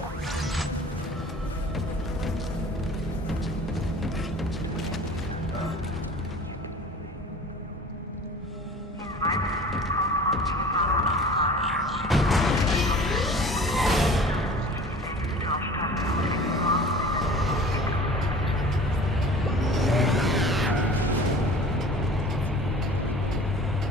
Thank.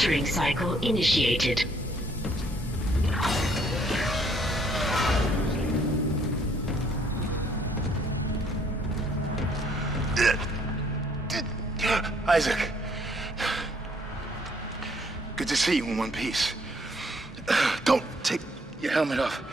Monitoring cycle initiated. Isaac. Good to see you in one piece. Don't take your helmet off.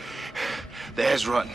The air's rotten.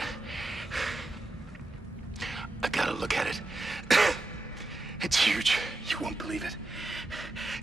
I gotta look at it. It's huge. You won't believe it.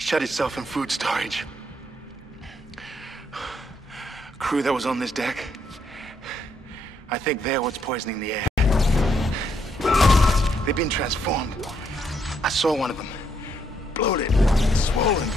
Shut itself in food storage. Crew that was on this deck. I think they're what's poisoning the air. They've been transformed. I saw one of them. Bloated, swollen.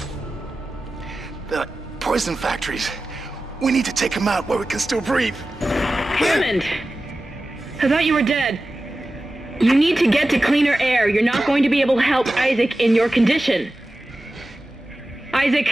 They're like poison factories. We need to take them out where we can still breathe. Hammond! I thought you were dead. You need to get to cleaner air. You're not going to be able to help Isaac in your condition. Isaac,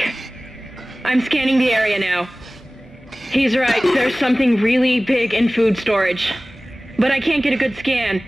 I'm scanning the area now. He's right. There's something really big in food storage. But I can't get a good scan.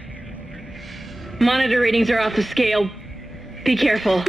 Monitor readings are off the scale. Be careful.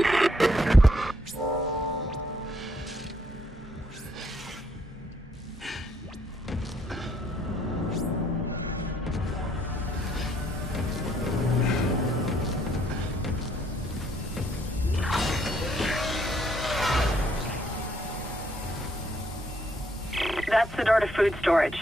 Food storage.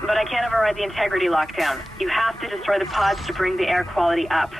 But I can't override the integrity lockdown. You have to destroy the pods to bring the air quality up.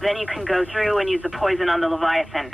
Then you can go through and use the poison on the Leviathan.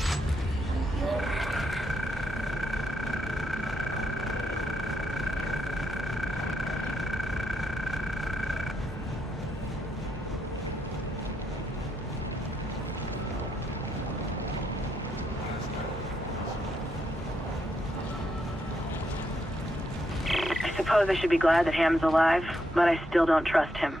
Suppose I should be glad that Ham's alive, but I still don't trust him.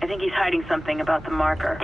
I think he's hiding something about the marker.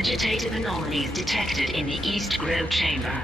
Vegetative anomalies detected in the East Grove chamber.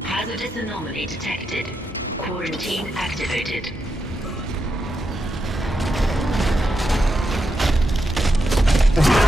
Hazardous anomaly detected. Quarantine activated. Lifted.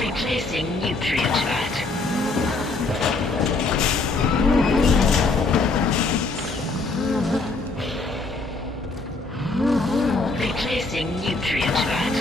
Replacing nutrient vat. Replacing nutrient vat.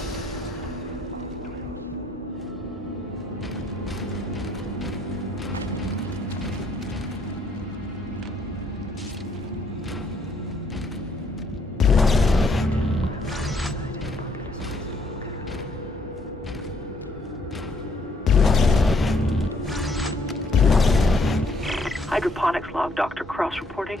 Log, Dr. Cross reporting.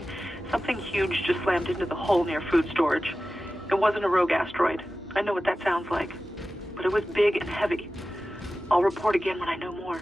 Something huge just slammed into the hull near food storage. It wasn't a rogue asteroid. I know what that sounds like. But it was big and heavy. I'll report again when I know more.